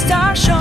star show.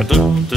Pardon?